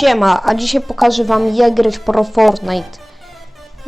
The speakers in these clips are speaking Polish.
Siema, a dzisiaj pokażę wam jak grać pro Fortnite.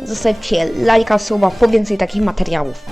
Zostawcie lajka, suba po więcej takich materiałów.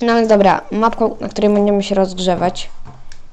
No ale dobra, mapką, na której będziemy się rozgrzewać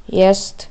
jest...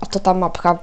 Oto ta mapka.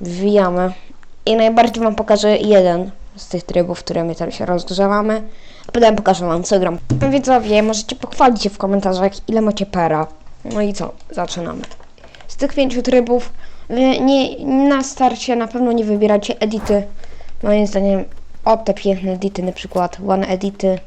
Wwijamy. I najbardziej wam pokażę jeden z tych trybów, w którym my tam się rozgrzewamy. A potem pokażę wam co gram. Widzowie, możecie pochwalić się w komentarzach ile macie pera. No i co? Zaczynamy. Z tych pięciu trybów nie, na starcie na pewno nie wybieracie edity. Moim zdaniem o te piękne edity, na przykład one edity,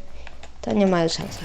to nie mają sensu.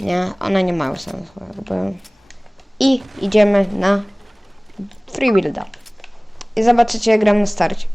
Nie, one nie mają sensu jakby. I idziemy na free builda. I zobaczycie jak gram na starcie.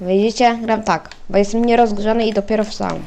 Widzicie? Gram tak, bo jestem nierozgrzany i dopiero wstałem.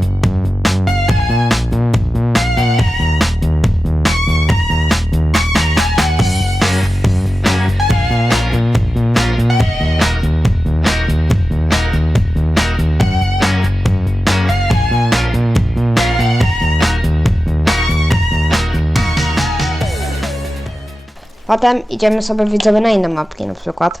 Potem idziemy sobie widzowie na inne mapki na przykład.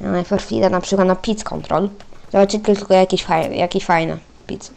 Ja najpierw idę na przykład na Pizz Control. Zobaczycie tylko jakieś fajne, jakieś fajne pizzy.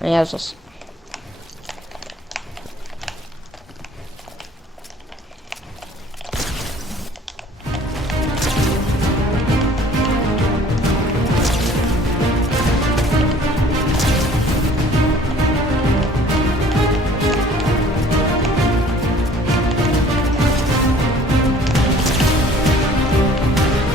Jezus.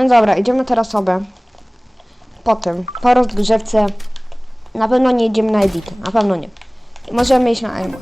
No dobra, idziemy teraz sobie po tym, po rozgrzewce. Na pewno nie idziemy na edity, na pewno nie. Możemy iść na aima.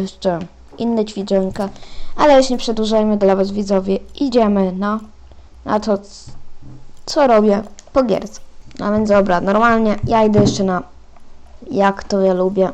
Jeszcze inne ćwiczenka, ale już nie przedłużajmy dla Was widzowie. Idziemy na, na to, co robię po gierce. No więc dobra, normalnie ja idę jeszcze na, jak to ja lubię.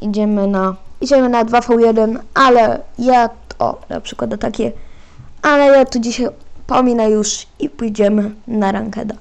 Idziemy na, idziemy na 2v1, ale ja, o, na przykład na takie, ale ja tu dzisiaj pominę już i pójdziemy na rankeda.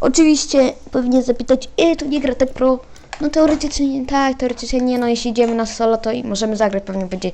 Oczywiście pewnie zapytać, e, to nie gra tak pro. No teoretycznie tak, teoretycznie nie, no jeśli idziemy na solo, to i możemy zagrać, pewnie będzie,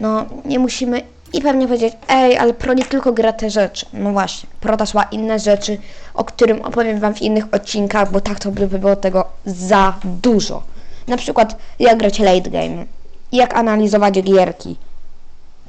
no nie musimy i pewnie powiedzieć, ej, ale pro nie tylko gra te rzeczy. No właśnie, pro też ma inne rzeczy, o którym opowiem wam w innych odcinkach, bo tak to by było tego za dużo. Na przykład jak grać late game, jak analizować gierki,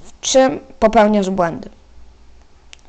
w czym popełniasz błędy.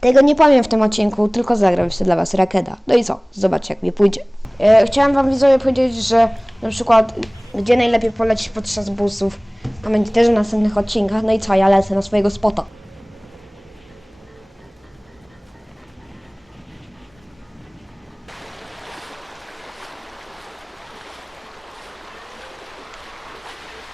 Tego nie powiem w tym odcinku, tylko zagram jeszcze dla Was Rakeda. No i co? Zobaczcie, jak mi pójdzie. E, chciałem Wam widzowie powiedzieć, że na przykład gdzie najlepiej polecić podczas busów, a będzie też w następnych odcinkach. No i co? Ja lecę na swojego spota.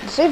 Ty sobie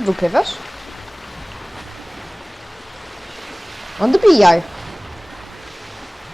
Odbijaj.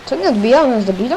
Co nie odbija? On jest debilą?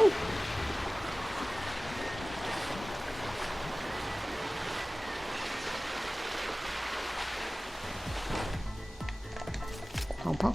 Opa.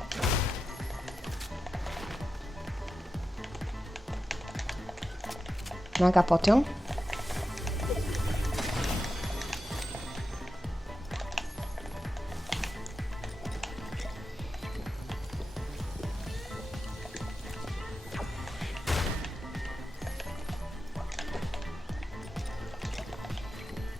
Mega potion.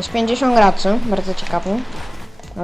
Jest 50 graczy, bardzo ciekawy. No,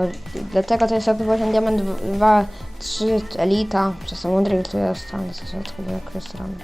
dlatego to jest jakby poziom Diament 2, 3, Elita, czasem Unreal, to ja stanę ze środku, jak jest rano.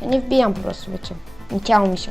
Ja nie wbijam po prostu, wiecie. Nie chciało mi się.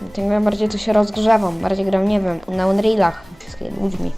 Dlatego bardziej tu się rozgrzewam, bardziej gram, nie wiem, na Unrealach z ludźmi,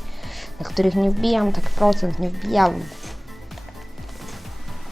na których nie wbijam tak procent, nie wbijałem.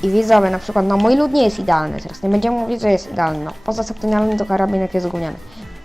I widzowie, na przykład, no mój lud nie jest idealny, teraz nie będziemy mówić, że jest idealny, no poza septynialnym to karabinek jest gówniany.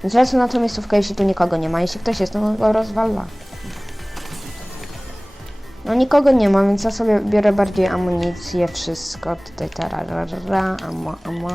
Więc lecę na tą miejscówkę, jeśli tu nikogo nie ma, jeśli ktoś jest, to go rozwala. No nikogo nie ma, więc ja sobie biorę bardziej amunicję, wszystko, tutaj tararara, amo, amo.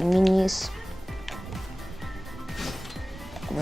Minis.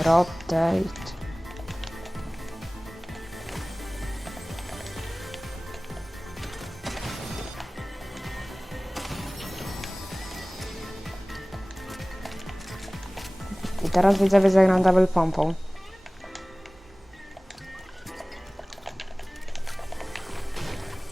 Rotate. I teraz widzowie zagram double pompą.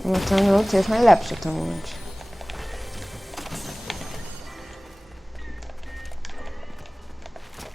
No ten lód jest najlepszy w tym momencie.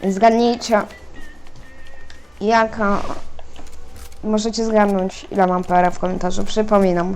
Zgadnijcie, jaka... Możecie zgadnąć, ile mam PR w komentarzu. Przypominam,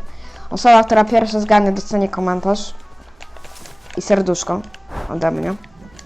osoba, która pierwsza zgadnie, dostanie komentarz i serduszko ode mnie.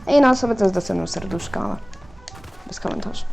I inne osoby też dostaną serduszko, ale bez komentarzy.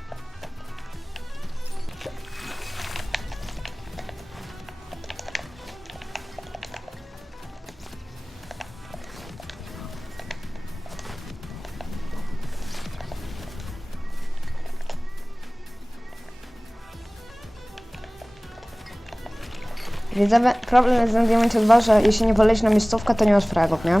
Widzowie, problem jest na Diamencie 2, że jeśli nie poleci na miejscówkę, to nie masz fragów, nie?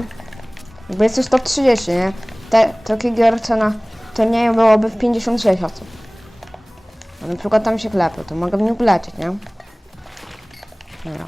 Jakby jest już top 30, nie? Te, takie gierce na turnieju byłoby w 56 osób. A na przykład tam się klepią, to mogę w nim polecieć, nie? Dobra.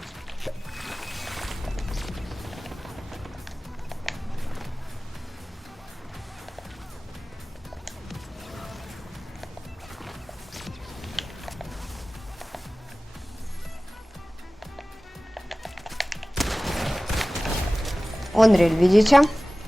Unreal, widzicie?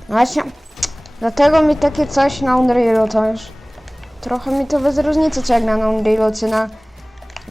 Właśnie, dlatego mi takie coś na Unrealu to już trochę mi to bez różnicy, czy jak na Unrealu, czy na,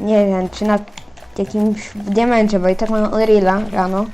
nie wiem, czy na jakimś diamencie, bo i tak mam Unreala rano.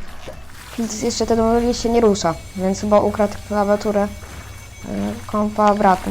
Więc jeszcze ten Unreal się nie rusza, więc chyba ukradł klawiaturę y, kompa bratu.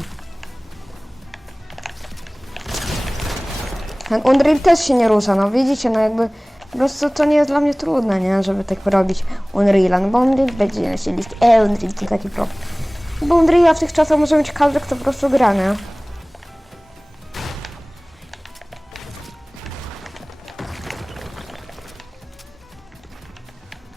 Ten Unreal też się nie rusza, no widzicie, no jakby po prostu to nie jest dla mnie trudne, nie, żeby tak porobić Unreala, no bo Unreal będzie się list, e, Unreal to taki problem. Bo Unreala w tych czasach może mieć każdy, kto po prostu gra, nie?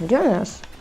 Gdzie on jest?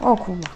O kurwa.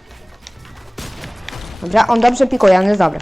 Dobra, on dobrze pikuje, on jest dobry.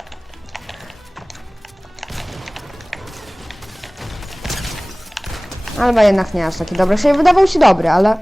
Albo jednak nie aż taki dobry. Się wydawał się dobry, ale...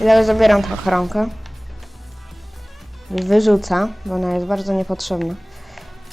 Ile zabieram tą ochronkę. I wyrzucę, bo ona jest bardzo niepotrzebna.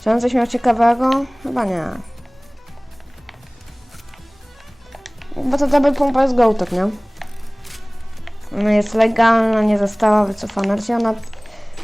Czy on coś miał ciekawego? Chyba nie. Bo to double pompa jest gołtok, nie? Ona jest legalna, nie została wycofana. Czyli ona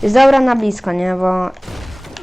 jest dobra na blisko, nie? Bo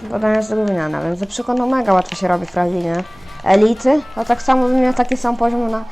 woda jest gówniana, więc za przykład no mega łatwo się robi w nie? Elity, to tak samo miał taki sam poziom na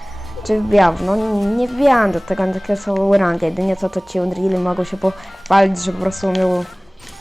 czy wbijał. No nie, wbijałem do tego na takie są rangi. Jedynie co to ci Unreal mogą się pochwalić, że po prostu umiał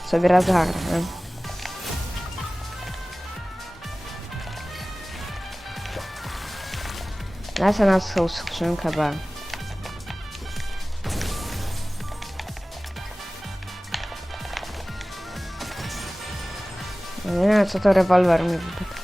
sobie raz zagrać, Lecę na tą skrzynkę B. Nie wiem co to rewolwer mi wypadł.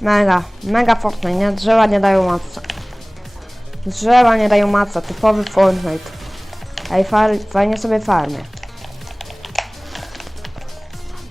Mega, mega Fortnite, nie? Drzewa nie dają matca. Drzewa nie dają matca, typowy Fortnite. Ej, far, fajnie sobie farmię.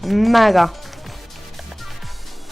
Mega.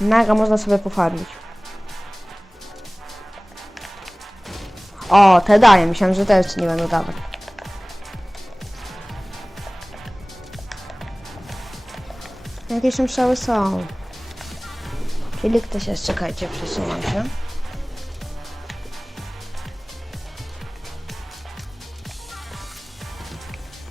Mega można sobie pofarmić. O, te daję, myślałem, że te jeszcze nie będą dawać. Jakieś tam strzały są. Czyli ktoś jest, czekajcie, przesuwam się.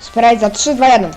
Sprite za 3, 2, 1.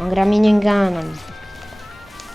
On gra.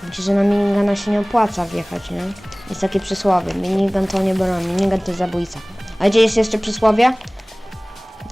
Myślę, że na minigana się nie opłaca wjechać, nie? Jest takie przysłowie. Minigun to nie broń, minigun to zabójca. A gdzie jest jeszcze przysłowie?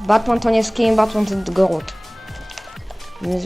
Batman to nie skin, Batman to. Więc-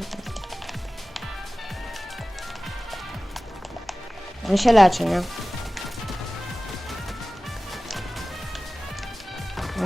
On się leczy, nie?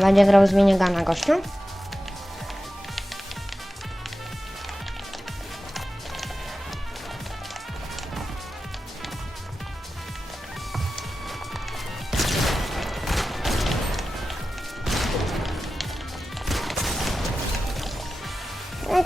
Będzie grał z minigana gościu?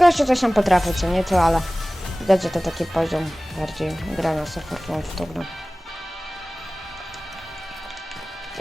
Gościu coś tam potrafi, co nie to, ale widać, że to taki poziom bardziej grania z Fortnite w tą grę.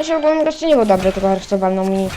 Się ogólnie gościu nie był dobry, tylko jeszcze walnął mi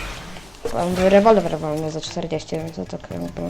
rewolwer walnął za 40, więc to tak jakby...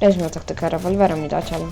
Też miał taktykę rewolwera mi dać, ale...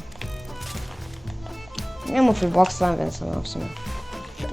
Nie mu boxa, więc no w sumie...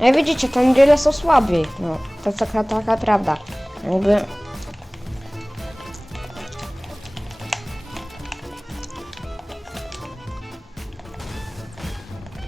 No widzicie, tam wiele są słabiej, no. To taka, taka prawda. Jakby...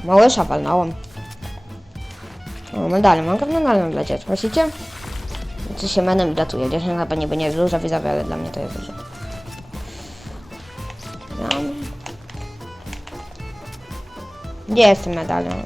Małysza walnąłem. O, medale, mogę w medalem lecieć, myślicie? Czy się menem datuje, 10 chyba niby nie jest dużo widzowie, ale dla mnie to jest dużo. No. Gdzie jest ten? Medalion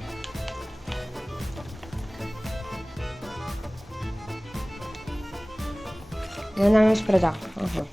sprawdza. Aha.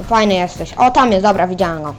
O, fajny jesteś. O, tam jest, dobra, widziałem go.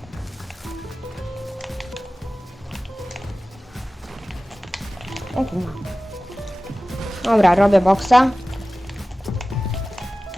O kurwa. Dobra, robię boksa.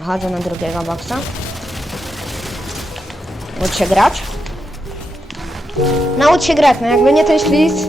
Chodzę na drugiego boksa. Naucz się grać. Naucz się grać, no jakby nie ten ślizg.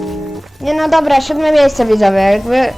Nie no dobra, siódme miejsce widzowie, jakby...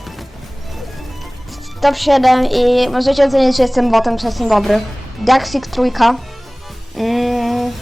Top 7 i możecie ocenić, że jestem botem, że jestem dobry. Daxik trójka. Mm,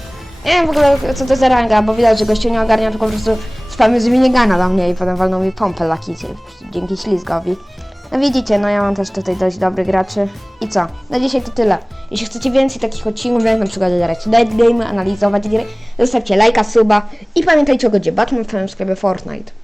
nie wiem w ogóle co to za ranga, bo widać, że gościu nie ogarnia, tylko po prostu spamy z minigana do mnie i potem walnął mi pompę laki dzięki ślizgowi. No widzicie, no ja mam też tutaj dość dobrych graczy. I co? Na dzisiaj to tyle. Jeśli chcecie więcej takich odcinków, jak na przykład grać late game, analizować gry, zostawcie lajka, suba i pamiętajcie o godzie Batman w sklepie Fortnite.